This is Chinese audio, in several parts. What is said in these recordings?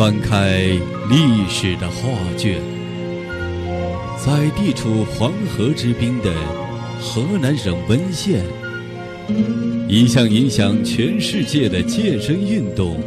翻开历史的画卷，在地处黄河之滨的河南省温县，一项影响全世界的健身运动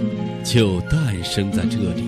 就诞生在这里，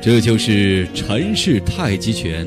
这就是陈氏太极拳。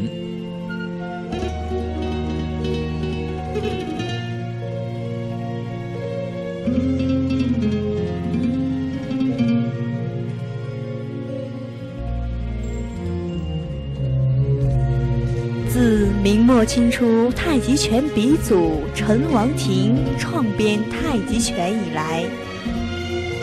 清初太极拳鼻祖陈王廷创编太极拳以来，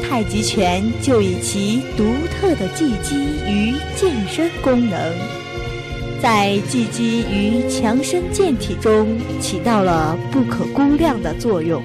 太极拳就以其独特的技击与健身功能，在技击与强身健体中起到了不可估量的作用。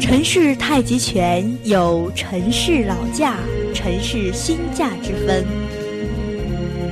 陈氏太极拳有陈氏老架、陈氏新架之分。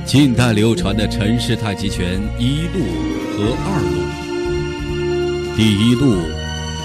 近代流传的陈氏太极拳一路和二路。第一路，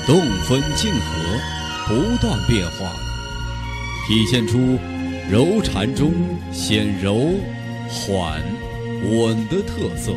动分静合，不断变化，体现出柔缠中显柔、缓、稳的特色。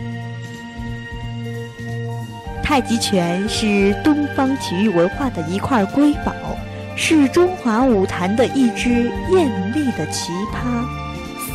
太极拳是东方体育文化的一块瑰宝，是中华武坛的一支艳丽的奇葩。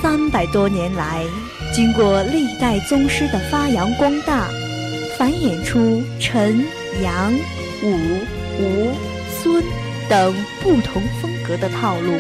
三百多年来，经过历代宗师的发扬光大，繁衍出陈、杨、武、吴、孙等不同风格的套路，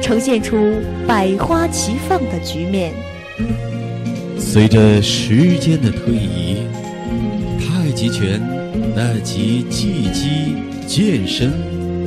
呈现出百花齐放的局面。随着时间的推移，太极拳那集技击、健身、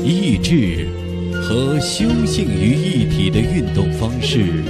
意志和修性于一体的运动方式。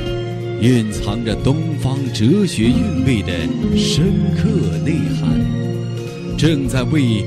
蕴藏着东方哲学韵味的深刻内涵，正在为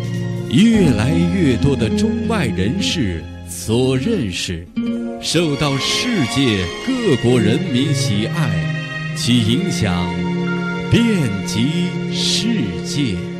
越来越多的中外人士所认识，受到世界各国人民喜爱，其影响遍及世界。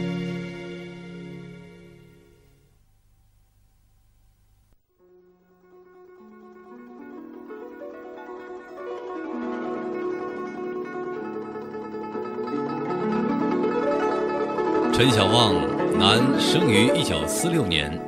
陈小旺，男，生于一九四六年，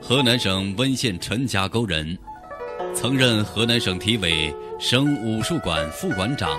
河南省温县陈家沟人，曾任河南省体委省武术馆副馆长。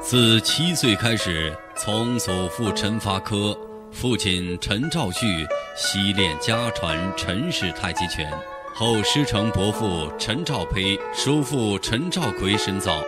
自七岁开始，从祖父陈发科、父亲陈兆旭习练家传陈氏太极拳，后师承伯父陈兆培、叔父陈兆奎深造，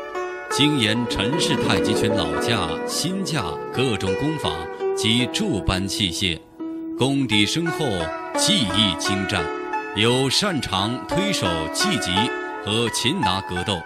精研陈氏太极拳老架、新架各种功法。及诸般器械，功底深厚，技艺精湛，有擅长推手、技击和擒拿格斗，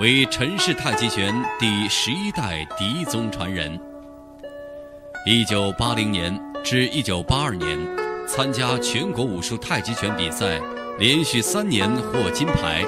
为陈氏太极拳第十一代嫡宗传人。一九八零年至一九八二年，参加全国武术太极拳比赛，连续三年获金牌。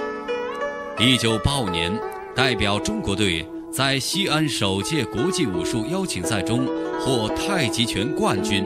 一九八五年，代表中国队。在西安首届国际武术邀请赛中获太极拳冠军。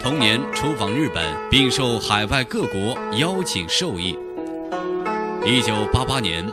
同年出访日本，并受海外各国邀请授意。一九八八年，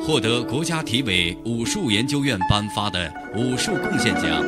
获得国家体委武术研究院颁发的武术贡献奖。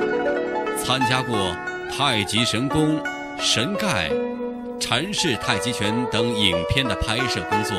参加过《太极神功》《神盖》《陈氏太极拳》等影片的拍摄工作，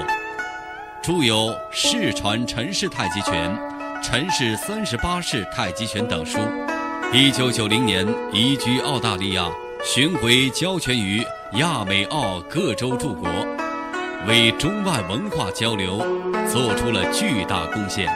著有《世传陈氏太极拳》。陈氏三十八式太极拳等书。一九九零年移居澳大利亚，巡回教拳于亚美澳各州诸国，为中外文化交流做出了巨大贡献。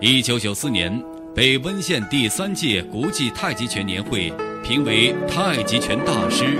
一九九四年被温县第三届国际太极拳年会评为太极拳大师，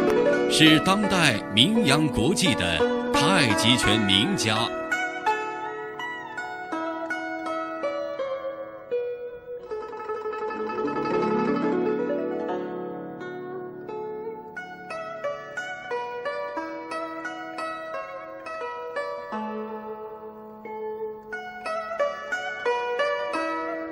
是当代名扬国际的太极拳名家。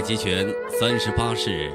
太极拳三十八式，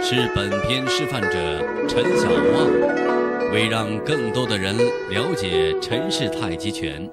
是本片示范者陈小旺为让更多的人了解陈氏太极拳，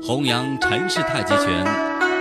弘扬陈氏太极拳，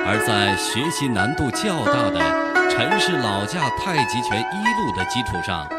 而在学习难度较大的陈氏老架太极拳一路的基础上，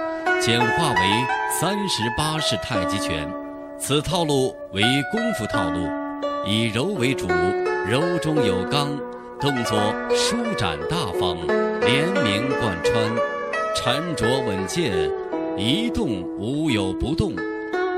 简化为三十八式太极拳。此套路为功夫套路，以柔为主，柔中有刚。动作舒展大方，连绵贯穿，沉着稳健，一动无有不动，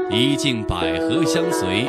一静百合相随。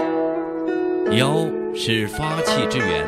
腰是发气之源，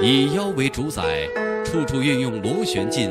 以腰为主宰，处处运用螺旋劲，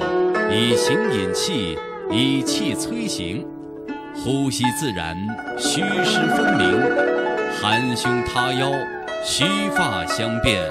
以形引气，以气催形，呼吸自然，虚实分明，含胸塌腰，虚发相变。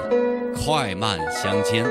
快慢相间，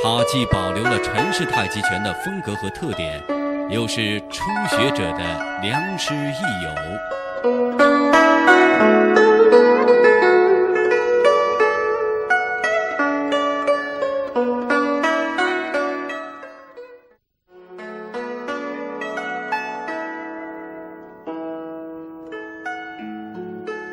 他既保留了陈氏太极拳的风格和特点，又是初学者的良师益友。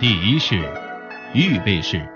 第一式，预备式。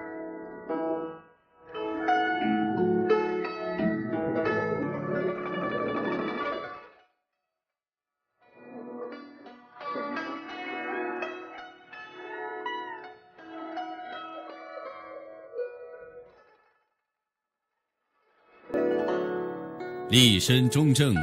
立身中正，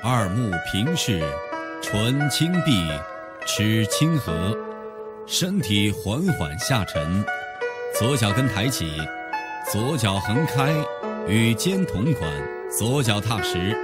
二目平视，唇轻闭，齿轻合，身体缓缓下沉，左脚跟抬起，左脚横开，与肩同宽，左脚踏实，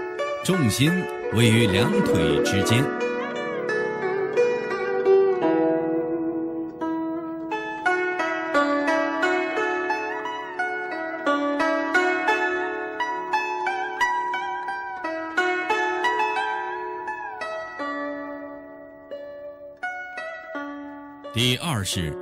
重心位于两腿之间。而是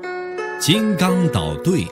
金刚岛队。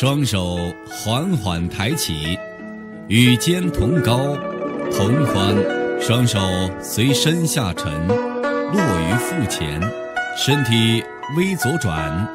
双手缓缓抬起，与肩同高，同宽，双手随身下沉，落于腹前，身体微左转，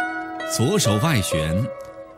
左手外旋，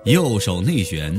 右手内旋，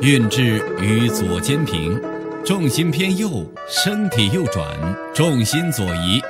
运至与左肩平，重心偏右，身体右转，重心左移，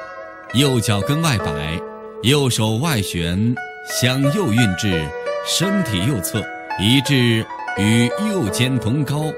右脚跟外摆，右手外旋，向右运至身体右侧。移至与右肩同高，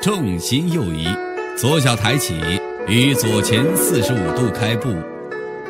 重心右移，左脚抬起，与左前四十五度开步，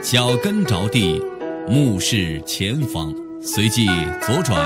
脚跟着地，目视前方，随即左转，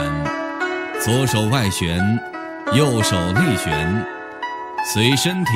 左手外旋，右手内旋，随身体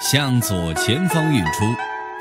向左前方运出，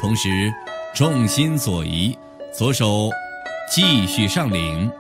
同时重心左移，左手继续上领。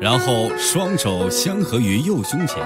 然后双手相合于右胸前，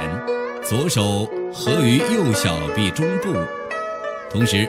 左手合于右小臂中部，同时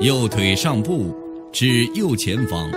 右腿上步至右前方，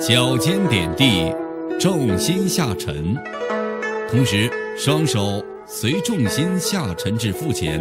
脚尖点地，重心下沉，同时双手随重心下沉至腹前，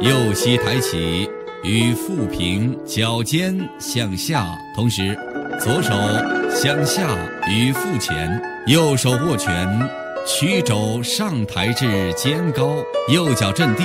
右膝抬起与腹平，脚尖向下，同时左手向下与腹前。右手握拳，曲肘上抬至肩高，右脚阵地，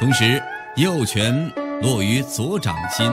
同时右拳落于左掌心。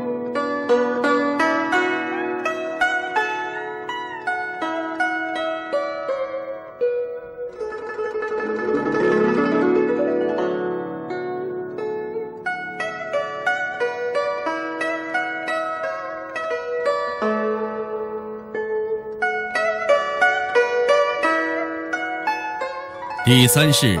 第三是，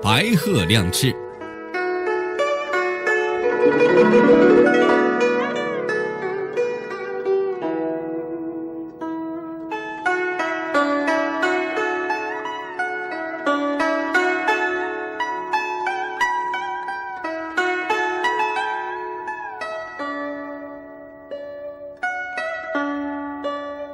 白鹤亮翅。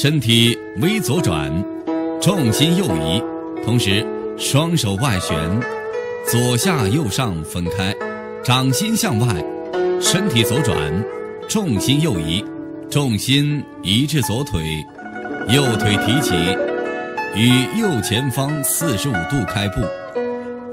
身体微左转，重心右移，同时双手外旋，左下右上分开，掌心向外，身体左转，重心右移，重心移至左腿，右腿提起，与右前方四十五度开步，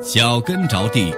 脚跟着地，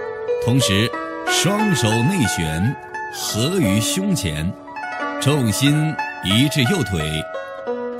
同时双手内旋，合于胸前，重心移至右腿。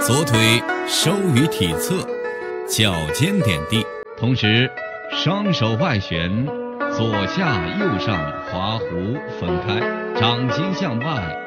左腿收于体侧，脚尖点地，同时双手外旋，左下右上划弧分开，掌心向外。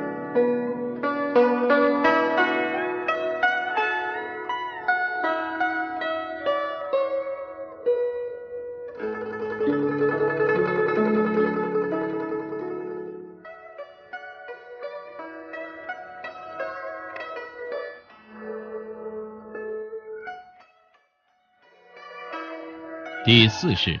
四式，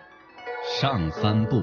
上三步。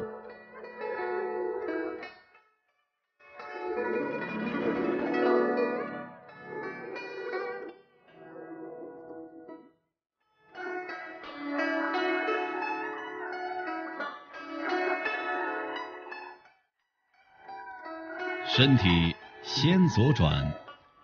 身体先左转，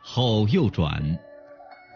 后右转，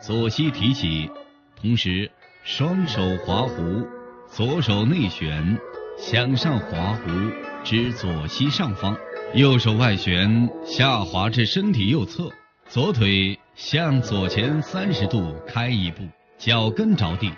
左膝提起，同时双手划弧。左手内旋，向上滑弧至左膝上方，右手外旋，下滑至身体右侧，左腿向左前三十度开一步，脚跟着地，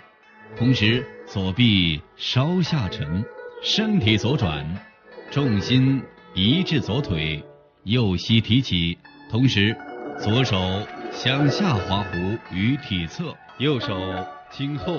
同时左臂稍下沉，身体左转，重心移至左腿，右膝提起，同时左手向下滑弧于体侧，右手今后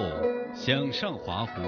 向上滑弧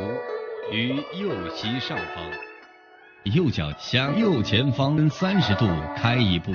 于右膝上方。右脚向右前方三十度开一步，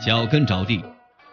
脚跟着地，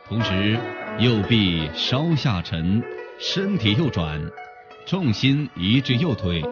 同时右臂稍下沉，身体右转，重心移至右腿，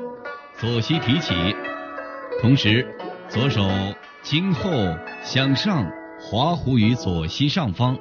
左膝提起，同时左手今后向上滑弧于左膝上方，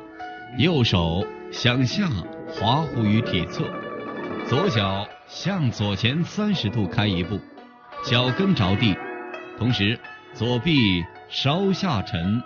右手向下滑弧于体侧，左脚向左前三十度开一步，脚跟着地。同时，左臂稍下沉。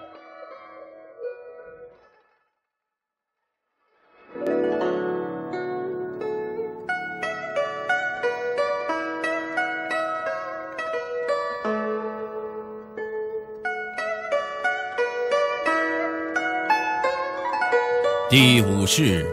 第五式，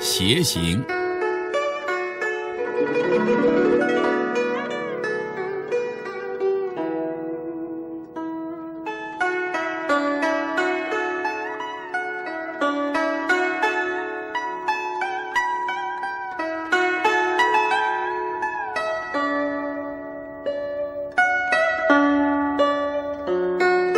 斜行。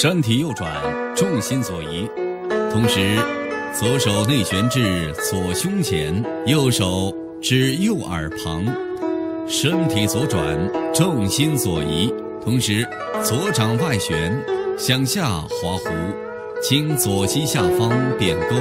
身体右转，重心左移，同时左手内旋至左胸前，右手至右耳旁，身体左转，重心左移，同时左掌外旋向下滑弧，经左膝下方扁沟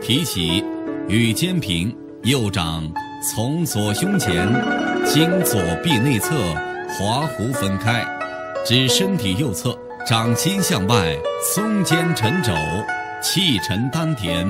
提起，与肩平，右掌从左胸前经左臂内侧滑弧分开，至身体右侧。掌心向外，松肩沉肘，气沉丹田。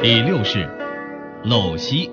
第六式。搂膝，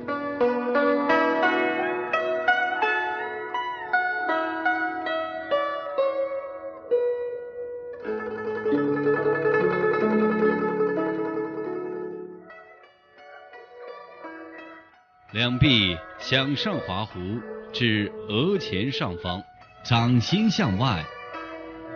两臂向上滑弧至额前上方，掌心向外，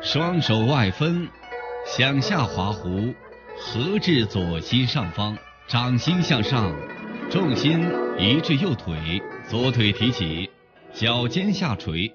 双手外分，向下滑弧，合至左膝上方，掌心向上。重心移至右腿，左腿提起，脚尖下垂，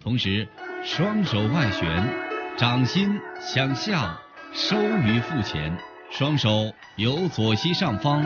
同时双手外旋，掌心向下收于腹前，双手由左膝上方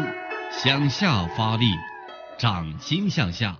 向下发力，掌心向下。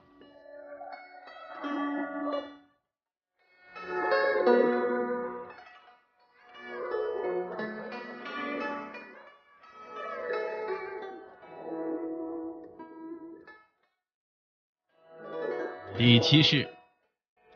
其是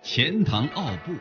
钱塘奥步。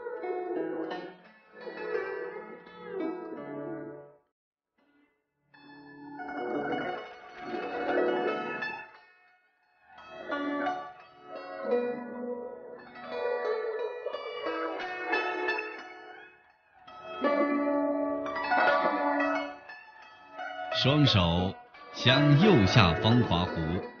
双手。向右下方划弧，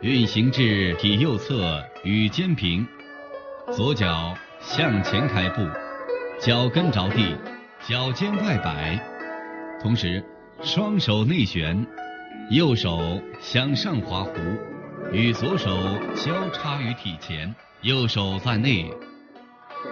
运行至体右侧与肩平，左脚向前开步，脚跟着地，脚尖外摆，同时双手内旋，右手向上滑弧，与左手交叉于体前，右手在内，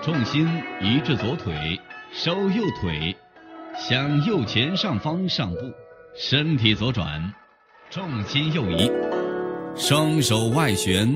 重心移至左腿，收右腿，向右前上方上步。身体左转，重心右移，双手外旋，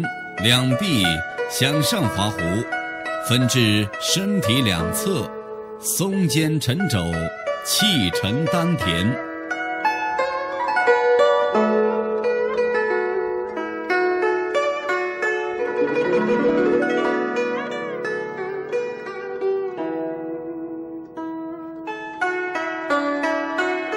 两臂向上划弧，分至身体两侧，松肩沉肘，气沉丹田。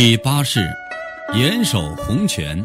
第八式，严守红拳。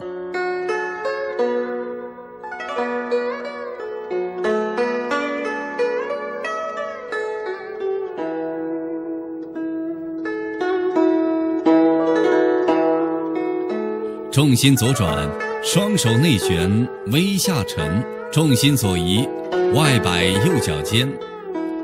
重心左转，双手内旋，微下沉，重心左移，外摆右脚尖，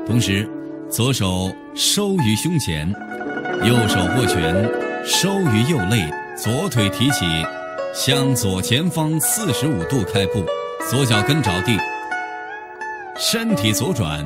同时左手收于胸前，右手握拳收于右肋，左腿提起，向左前方四十五度开步，左脚跟着地，身体左转，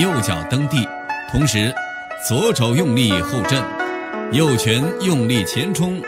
右脚蹬地，同时左肘用力后震，右拳用力前冲。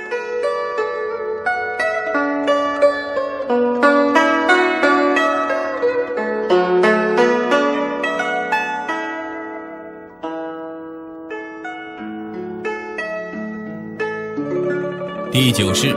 第九式，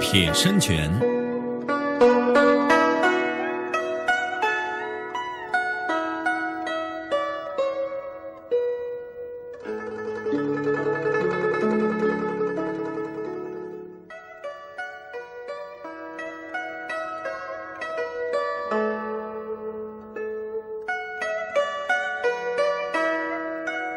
撇身拳。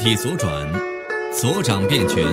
体左转，左掌变拳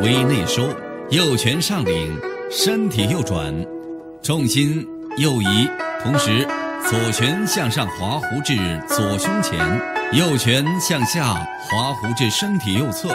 为内收，右拳上领，身体右转，重心右移，同时左拳向上滑弧至左胸前，右拳向下滑弧至身体右侧，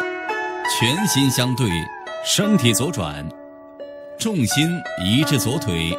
拳心相对，身体左转，重心移至左腿，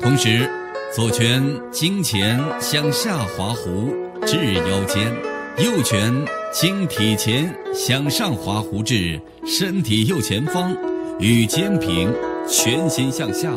同时左拳经前向下滑弧至腰间，右拳。经体前向上滑弧至身体右前方，与肩平，全心向下，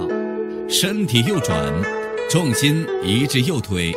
身体右转，重心移至右腿，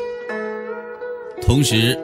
同时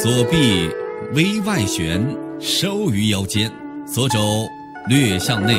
左臂微外旋收于腰间，左肘略向内，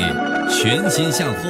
全心向后，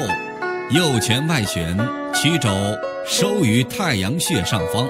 右拳外旋，曲肘收于太阳穴上方。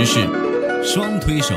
第十式，双推手。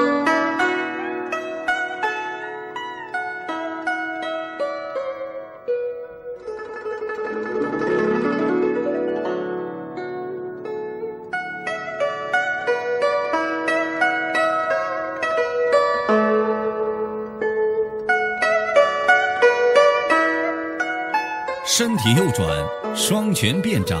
身体右转，双拳变掌。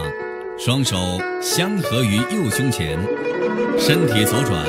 双手相合于右胸前，身体左转，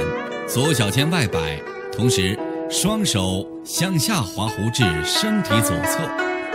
左脚尖外摆，同时双手向下滑弧至身体左侧，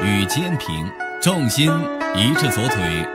与肩平，重心移至左腿，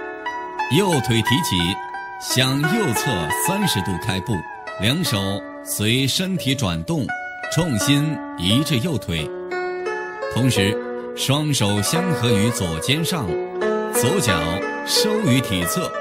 右腿提起，向右侧三十度开步，两手随身体转动，重心移至右腿，同时双手相合于左肩上，左脚收于体侧。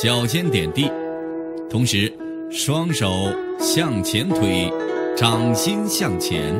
脚尖点地，同时双手向前推，掌心向前。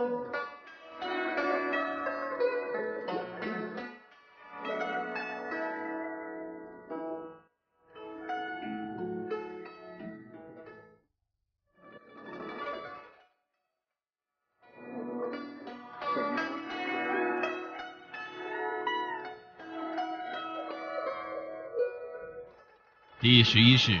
第十一式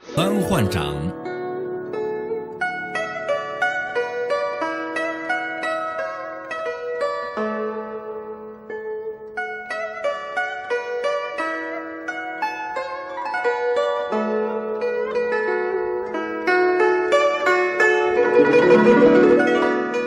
三换掌。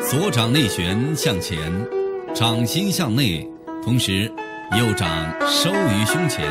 左掌内旋向前，掌心向内，同时右掌收于胸前，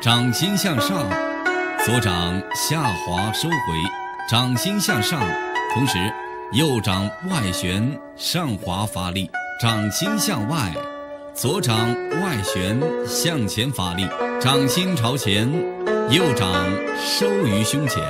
掌心向上，左掌下滑收回，掌心向上，同时右掌外旋上滑发力，掌心向外，左掌外旋向前发力，掌心朝前，右掌收于胸前。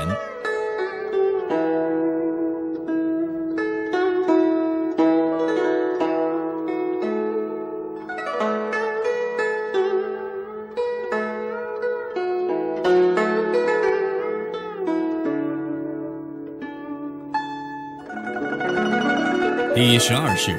十二式，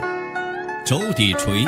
肘底锤。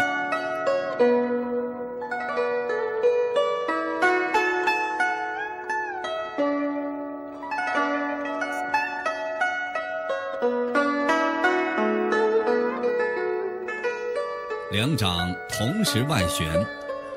两掌同时外旋，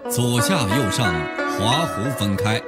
左下右上滑弧分开，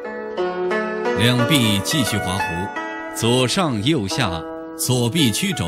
两臂继续滑弧，左上右下，左臂屈肘。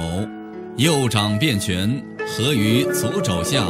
右掌变拳，合于足肘下，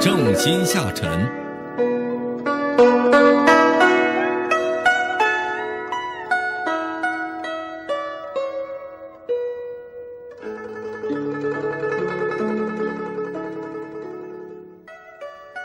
重心下沉。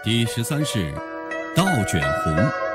第十三式，倒卷弧。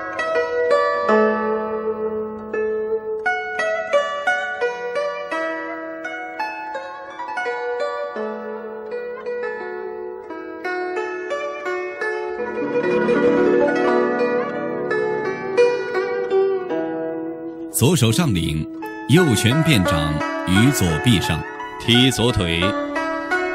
左手上领，右拳变掌于左臂上，踢左腿，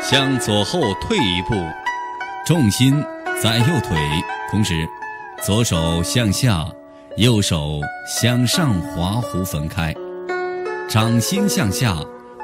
向左后退一步，重心在右腿，同时左手向下，右手向上滑弧分开，掌心向下，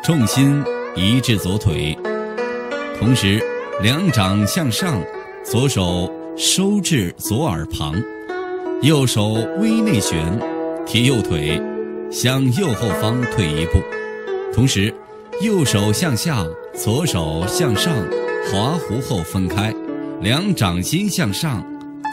重心移至左腿，同时两掌向上，左手收至左耳旁，右手微内旋，踢右腿。向右后方退一步，同时，右手向下，左手向上，滑弧后分开，两掌心向上，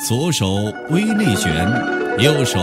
左手微内旋，右手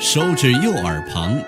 收至右耳旁，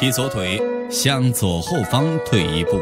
踢左腿向左后方退一步，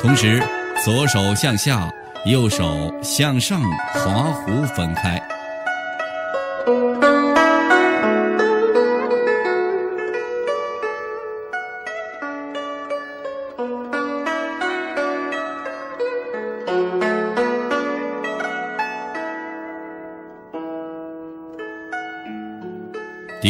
同时，左手向下，右手向上，滑弧分开。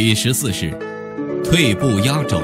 第十四式，退步压肘。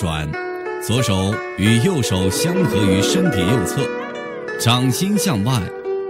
转，左手与右手相合于身体右侧，掌心向外，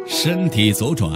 身体左转，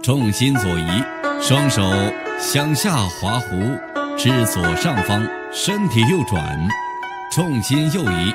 重心左移，双手向下滑弧至左上方，身体右转，重心右移，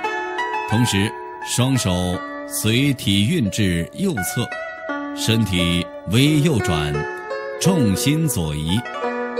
同时双手随体运至右侧，身体微右转，重心左移，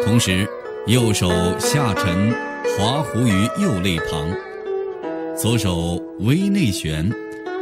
同时右手下沉。滑弧于右肋旁，左手微内旋，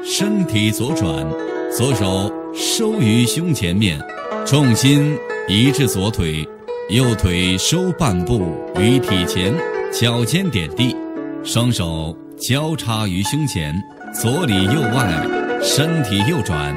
身体左转，左手收于胸前面，重心移至左腿，右腿收半步于体前，脚尖点地，双手交叉于胸前，左里右外，身体右转，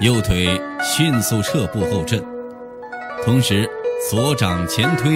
右腿迅速撤步后震，同时左掌前推，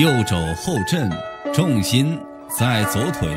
右肘后震。重心在左腿。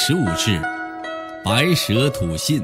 十五式白蛇吐信。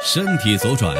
身体左转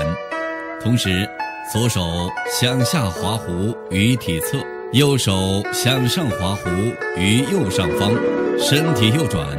同时左手向下滑弧于体侧右手向上滑弧于右上方身体右转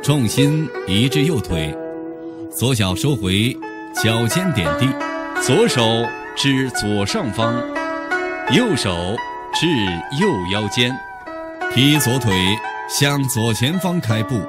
重心移至右腿左脚收回，脚尖点地，左手至左上方，右手至右腰间，踢左腿向左前方开步，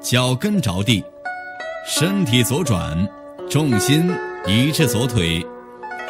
脚跟着地，身体左转，重心移至左腿，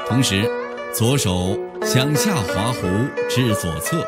同时左手向下滑弧至左侧，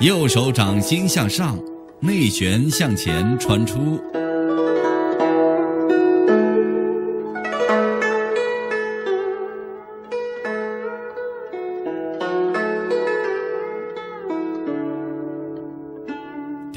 右手掌心向上，内旋向前穿出。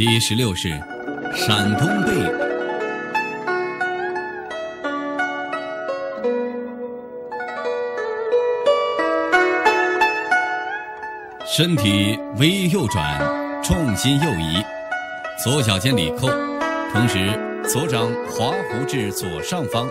第十六式，闪通背。身体微右转，重心右移，左脚尖里扣，同时左掌滑弧至左上方，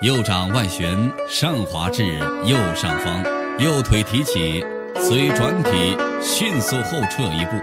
右掌外旋上滑至右上方，右腿提起，随转体迅速后撤一步，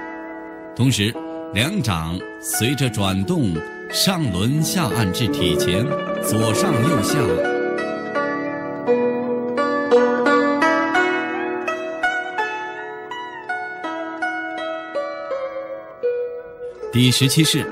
同时两掌随着转动上轮下按至体前，左上右下。第十七式，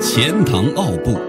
钱塘奥步。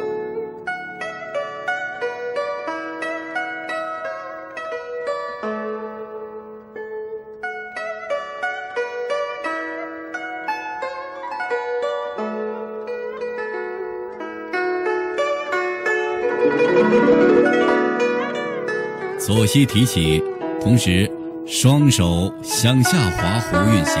膝提起，同时双手向下滑弧运行。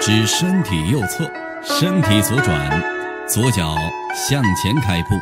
指身体右侧，身体左转，左脚向前开步，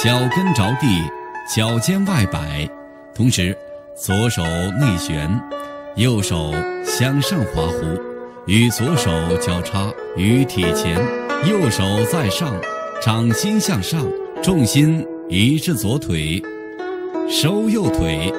脚跟着地，脚尖外摆，同时左手内旋，右手向上滑弧，与左手交叉于体前，右手在上，掌心向上，重心移至左腿，收右腿，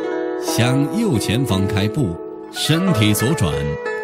向右前方开步，身体左转，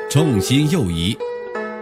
重心右移。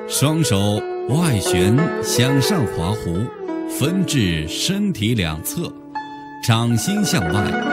双手外旋向上划弧，分至身体两侧，掌心向外。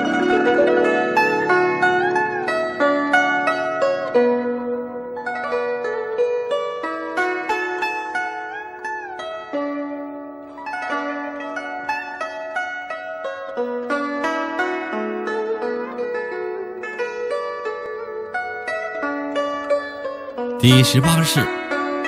第十八式。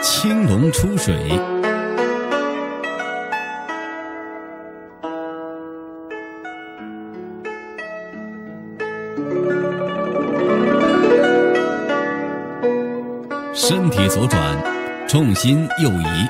青龙出水，身体左转，重心右移，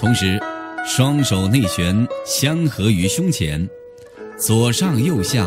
同时双手内旋相合于胸前，左上右下，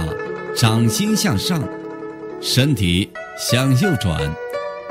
掌心向上，身体向右转，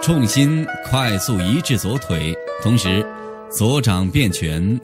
重心快速移至左腿。同时，左掌变拳。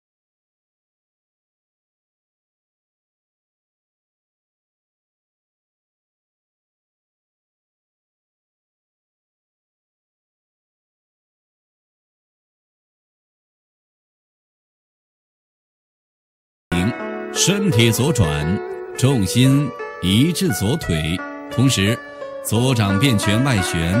身体左转，重心移至左腿，同时左掌变拳外旋，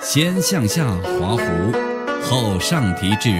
先向下滑弧，后上提至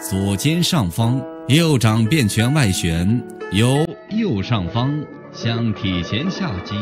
左肩上方；右掌变拳外旋，由右上方向体前下击。